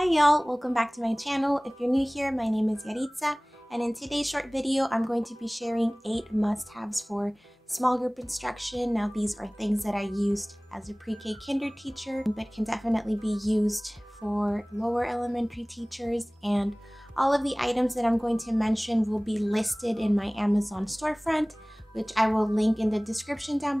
Hi y'all, welcome back to my channel. If you're new here, my name is Yaritza, and in today's short video, I'm going to be sharing eight must-haves for small group instruction. Now these are things that I used as a pre-K kinder teacher, but can definitely be used for lower elementary teachers and all of the items that I'm going to mention will be listed in my Amazon storefront, which I will link in the description down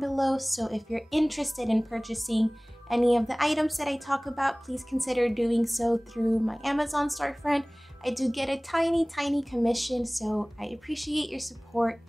below. So if you're interested in purchasing any of the items that I talk about, please consider doing so through my Amazon storefront. I do get a tiny, tiny commission, so I appreciate your support.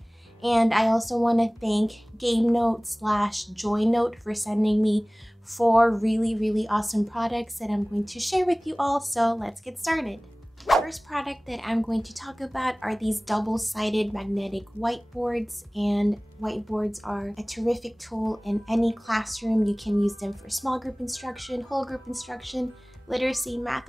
And I also want to thank GameNote slash JoyNote for sending me four really, really awesome products that I'm going to share with you all. So let's get started. First product that I'm going to talk about are these double-sided magnetic whiteboards and whiteboards are a terrific tool in any classroom. You can use them for small group instruction, whole group instruction, literacy math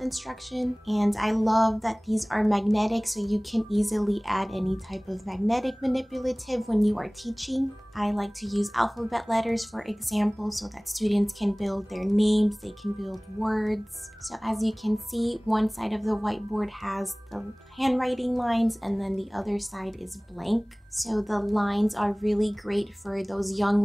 instruction and I love that these are magnetic so you can easily add any type of magnetic manipulative when you are teaching. I like to use alphabet letters for example so that students can build their names, they can build words. So as you can see one side of the whiteboard has the handwriting lines and then the other side is blank. So the lines are really great for those young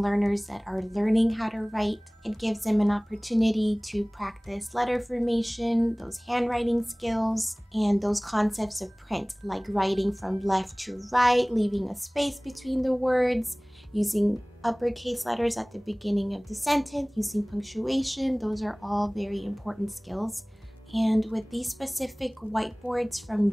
learners that are learning how to write. It gives them an opportunity to practice letter formation, those handwriting skills, and those concepts of print like writing from left to right, leaving a space between the words, using uppercase letters at the beginning of the sentence, using punctuation. Those are all very important skills. And with these specific whiteboards from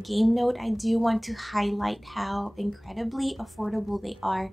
GameNote, I do want to highlight how incredibly affordable they are.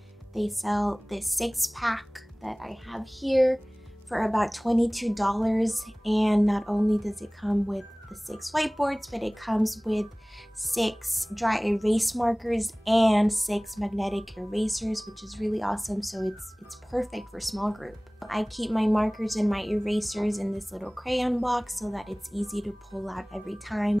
They sell this six pack that I have here for about $22 and not only does it come with the six whiteboards, but it comes with six dry erase markers and six magnetic erasers, which is really awesome. So it's, it's perfect for small group. I keep my markers and my erasers in this little crayon box so that it's easy to pull out every time.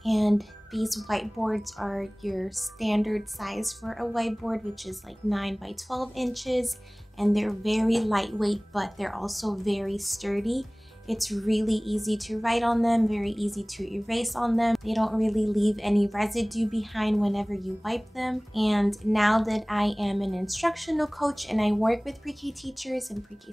And these whiteboards are your standard size for a whiteboard, which is like 9 by 12 inches. And they're very lightweight, but they're also very sturdy. It's really easy to write on them, very easy to erase on them. They don't really leave any residue behind whenever you wipe them. And now that I am an instructional coach and I work with pre-K teachers and pre-K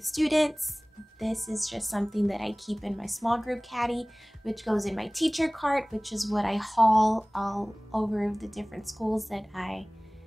students, this is just something that I keep in my small group caddy, which goes in my teacher cart, which is what I haul all over the different schools that I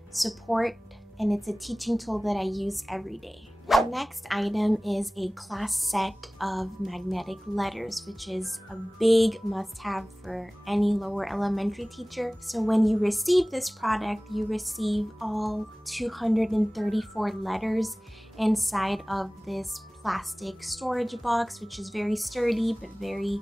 support. And it's a teaching tool that I use every day. Next item is a class set of magnetic letters, which is a big must-have for any lower elementary teacher. So when you receive this product, you receive all 234 letters inside of this plastic storage box, which is very sturdy but very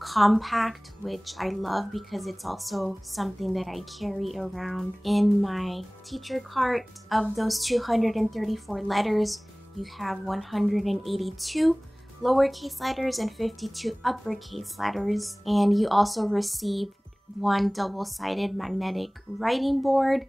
compact, which I love because it's also something that I carry around in my teacher cart. Of those 234 letters, you have 182 lowercase letters and 52 uppercase letters. And you also receive one double-sided magnetic writing board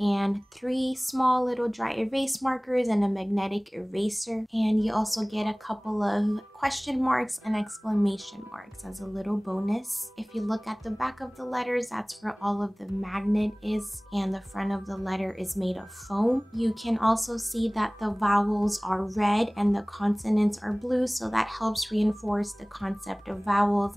and three small little dry erase markers and a magnetic eraser. And you also get a couple of question marks and exclamation marks as a little bonus. If you look at the back of the letters, that's where all of the magnet is and the front of the letter is made of foam. You can also see that the vowels are red and the consonants are blue, so that helps reinforce the concept of vowels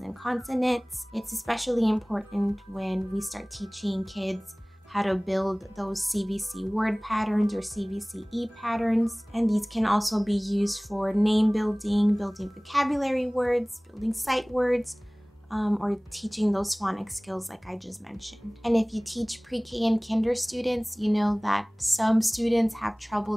and consonants. It's especially important when we start teaching kids how to build those CVC word patterns or CVCE patterns. And these can also be used for name building, building vocabulary words, building sight words, um, or teaching those phonics skills like I just mentioned. And if you teach pre-K and kinder students, you know that some students have trouble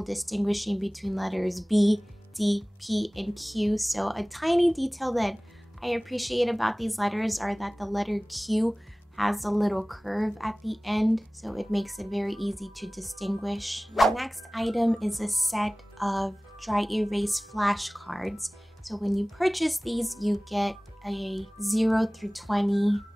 distinguishing between letters B, D, P, and Q. So a tiny detail that I appreciate about these letters are that the letter Q has a little curve at the end, so it makes it very easy to distinguish. The next item is a set of dry erase flashcards. So when you purchase these, you get a 0 through 20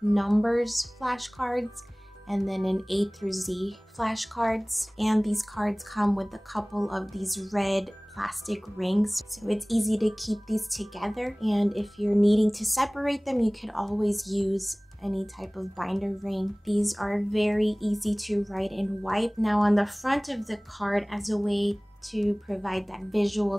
numbers flashcards and then an A through Z flashcards. And these cards come with a couple of these red plastic rings so it's easy to keep these together and if you're needing to separate them you could always use any type of binder ring. These are very easy to write and wipe. Now on the front of the card as a way to provide that visual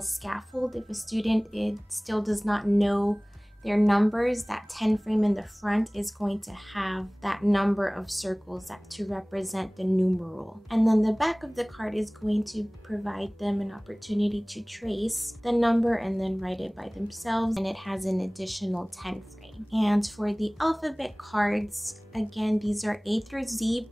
scaffold if a student it still does not know their numbers, that 10 frame in the front is going to have that number of circles that to represent the numeral. And then the back of the card is going to provide them an opportunity to trace the number and then write it by themselves. And it has an additional 10 frame. And for the alphabet cards, again, these are A through Z,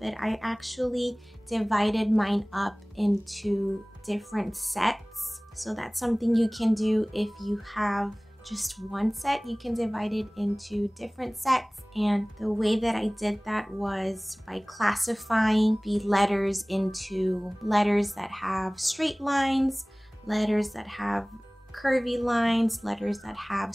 but I actually divided mine up into different sets. So that's something you can do if you have just one set, you can divide it into different sets. And the way that I did that was by classifying the letters into letters that have straight lines, letters that have curvy lines, letters that have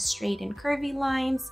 straight and curvy lines,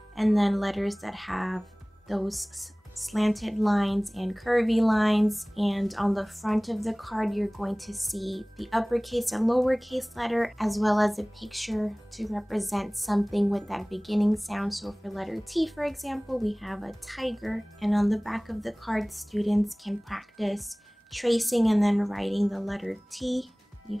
and then letters that have those slanted lines and curvy lines. And on the front of the card, you're going to see the uppercase and lowercase letter, as well as a picture to represent something with that beginning sound. So for letter T, for example, we have a tiger. And on the back of the card, students can practice tracing and then writing the letter T. You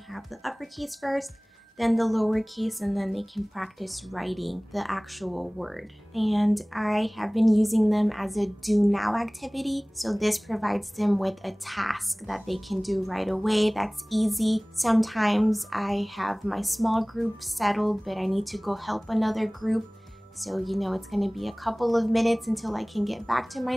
have the uppercase first, then the lowercase, and then they can practice writing the actual word. And I have been using them as a do now activity. So this provides them with a task that they can do right away. That's easy. Sometimes I have my small group settled, but I need to go help another group. So, you know, it's going to be a couple of minutes until I can get back to my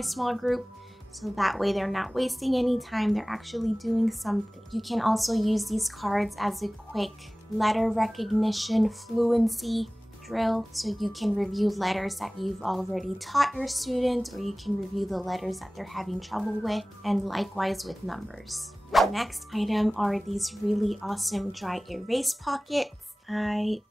small group. So that way they're not wasting any time, they're actually doing something. You can also use these cards as a quick letter recognition fluency drill so you can review letters that you've already taught your students or you can review the letters that they're having trouble with and likewise with numbers. The next item are these really awesome dry erase pockets. I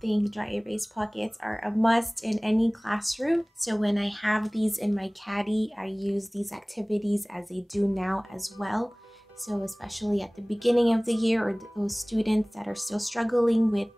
think dry erase pockets are a must in any classroom. So when I have these in my caddy, I use these activities as they do now as well. So especially at the beginning of the year or those students that are still struggling with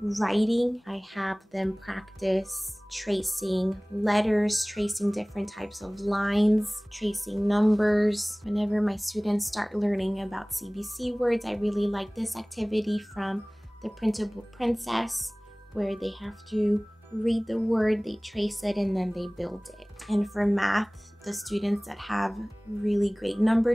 writing, I have them practice tracing letters, tracing different types of lines, tracing numbers. Whenever my students start learning about CVC words, I really like this activity from the Printable Princess where they have to read the word, they trace it, and then they build it. And for math, the students that have really great number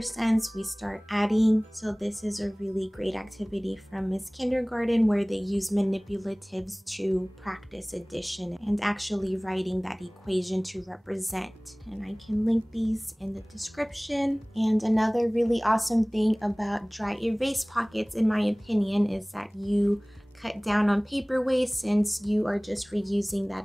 sense, we start adding. So this is a really great activity from Miss Kindergarten where they use manipulatives to practice addition and actually writing that equation to represent. And I can link these in the description. And another really awesome thing about dry erase pockets, in my opinion, is that you cut down on paper waste since you are just reusing that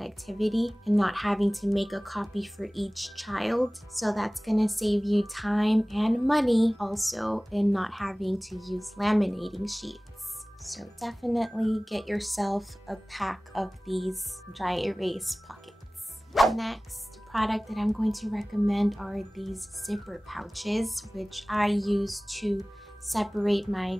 activity and not having to make a copy for each child. So that's gonna save you time and money also in not having to use laminating sheets. So definitely get yourself a pack of these dry erase pockets. Next product that I'm going to recommend are these zipper pouches, which I use to separate my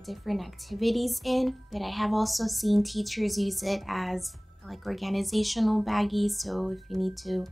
different activities in, but I have also seen teachers use it as like organizational baggies. So if you need to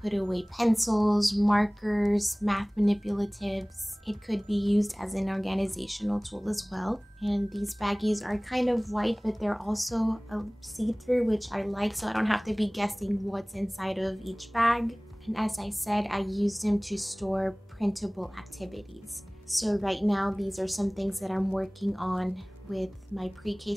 put away pencils, markers, math manipulatives. It could be used as an organizational tool as well. And these baggies are kind of white, but they're also see-through, which I like, so I don't have to be guessing what's inside of each bag. And as I said, I use them to store printable activities. So right now, these are some things that I'm working on with my pre-K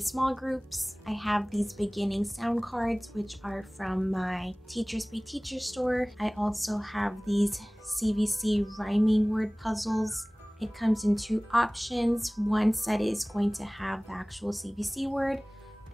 small groups. I have these beginning sound cards, which are from my Teachers Pay Teacher store. I also have these CVC rhyming word puzzles. It comes in two options. One set is going to have the actual CVC word,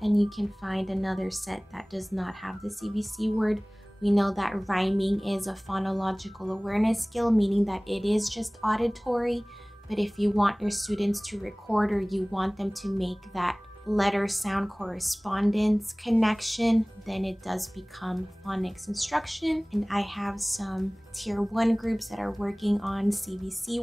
and you can find another set that does not have the CVC word. We know that rhyming is a phonological awareness skill, meaning that it is just auditory, but if you want your students to record or you want them to make that letter sound correspondence connection, then it does become phonics instruction. And I have some tier one groups that are working on CVC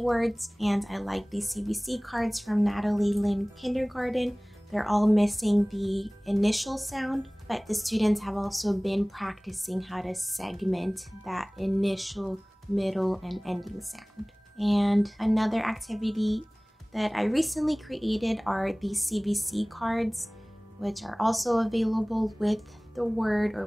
words. And I like these CVC cards from Natalie Lynn Kindergarten. They're all missing the initial sound, but the students have also been practicing how to segment that initial middle, and ending sound. And another activity that I recently created are these CVC cards, which are also available with the word or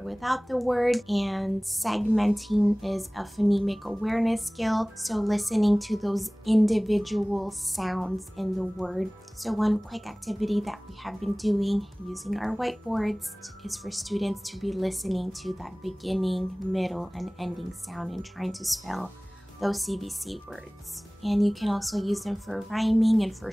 without the word. And segmenting is a phonemic awareness skill. So listening to those individual sounds in the word. So one quick activity that we have been doing using our whiteboards is for students to be listening to that beginning, middle, and ending sound and trying to spell those CVC words. And you can also use them for rhyming and for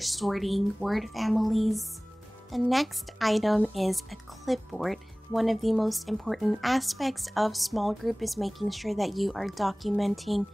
sorting word families. The next item is a clipboard. One of the most important aspects of small group is making sure that you are documenting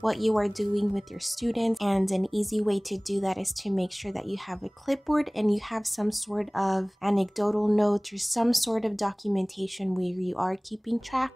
what you are doing with your students. And an easy way to do that is to make sure that you have a clipboard and you have some sort of anecdotal notes or some sort of documentation where you are keeping track.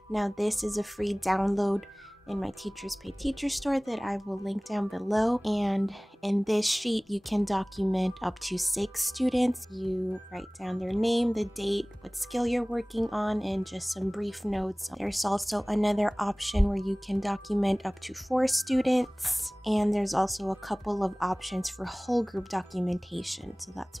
Now, this is a free download in my Teachers Pay Teacher store that I will link down below. And in this sheet, you can document up to six students. You write down their name, the date, what skill you're working on, and just some brief notes. There's also another option where you can document up to four students. And there's also a couple of options for whole group documentation. So that's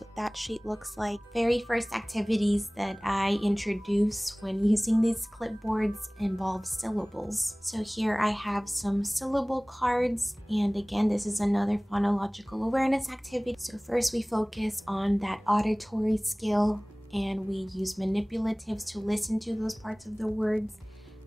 what that sheet looks like. Very first activities that I introduce when using these clipboards involve syllables. So here I have some syllable cards. And again, this is another phonological phonological awareness activity. So first we focus on that auditory skill and we use manipulatives to listen to those parts of the words.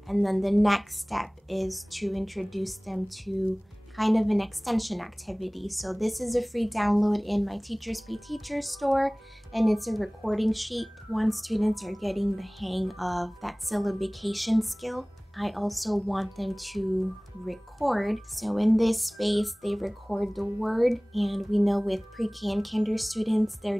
And then the next step is to introduce them to kind of an extension activity. So this is a free download in my Teachers Pay Teachers store and it's a recording sheet once students are getting the hang of that syllabication skill. I also want them to record. So in this space, they record the word and we know with pre-K and kinder students, they're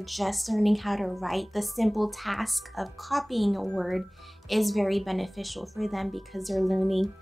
just learning how to write. The simple task of copying a word is very beneficial for them because they're learning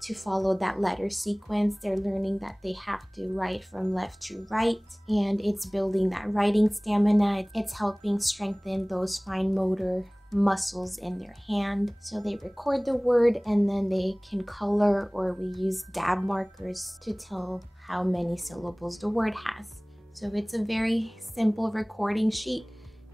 to follow that letter sequence. They're learning that they have to write from left to right, and it's building that writing stamina. It's helping strengthen those fine motor muscles in their hand. So they record the word and then they can color or we use dab markers to tell how many syllables the word has. So it's a very simple recording sheet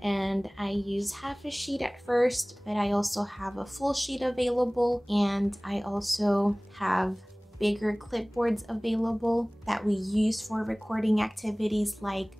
and I use half a sheet at first, but I also have a full sheet available and I also have bigger clipboards available that we use for recording activities like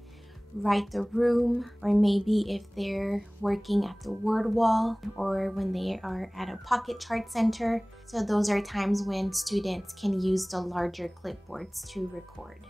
write the room or maybe if they're working at the word wall or when they are at a pocket chart center. So those are times when students can use the larger clipboards to record.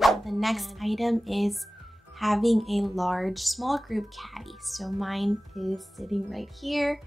Now the next item is having a large small group caddy. So mine is sitting right here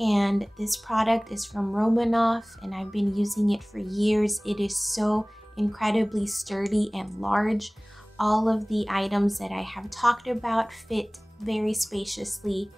and this product is from Romanoff and I've been using it for years. It is so incredibly sturdy and large all of the items that I have talked about fit very spaciously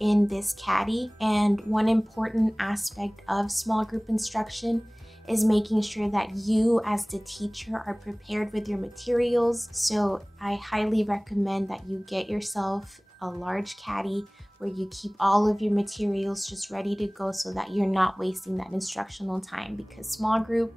in this caddy. And one important aspect of small group instruction is making sure that you as the teacher are prepared with your materials. So I highly recommend that you get yourself a large caddy where you keep all of your materials just ready to go so that you're not wasting that instructional time because small group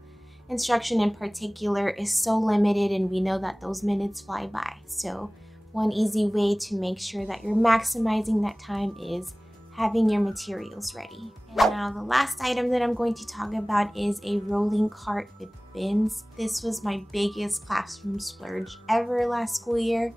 instruction in particular is so limited and we know that those minutes fly by. So one easy way to make sure that you're maximizing that time is having your materials ready. And now the last item that I'm going to talk about is a rolling cart with bins. This was my biggest classroom splurge ever last school year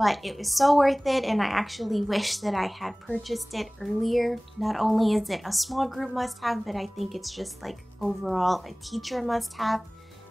but it was so worth it and I actually wish that I had purchased it earlier. Not only is it a small group must have, but I think it's just like overall a teacher must have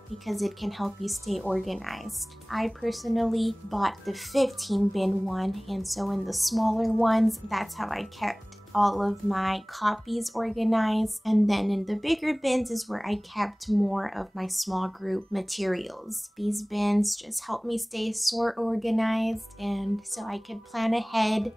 because it can help you stay organized. I personally bought the 15 bin one and so in the smaller ones, that's how I kept all of my copies organized. And then in the bigger bins is where I kept more of my small group materials. These bins just help me stay sort organized and so I could plan ahead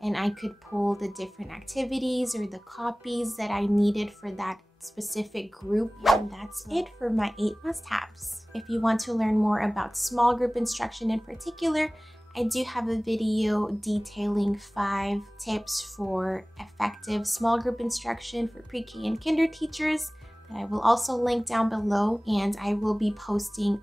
and I could pull the different activities or the copies that I needed for that specific group. And that's it for my eight must-haves. If you want to learn more about small group instruction in particular, I do have a video detailing five tips for effective small group instruction for pre-K and kinder teachers that I will also link down below. And I will be posting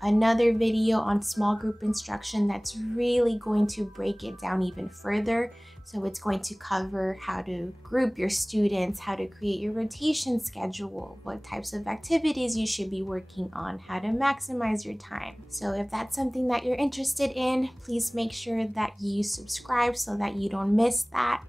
another video on small group instruction that's really going to break it down even further. So it's going to cover how to group your students, how to create your rotation schedule, what types of activities you should be working on, how to maximize your time. So if that's something that you're interested in, please make sure that you subscribe so that you don't miss that.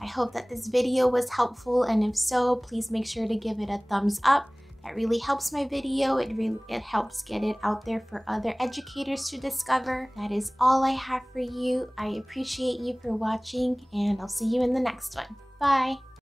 I hope that this video was helpful and if so, please make sure to give it a thumbs up. That really helps my video. It really it helps get it out there for other educators to discover. That is all I have for you. I appreciate you for watching and I'll see you in the next one. Bye!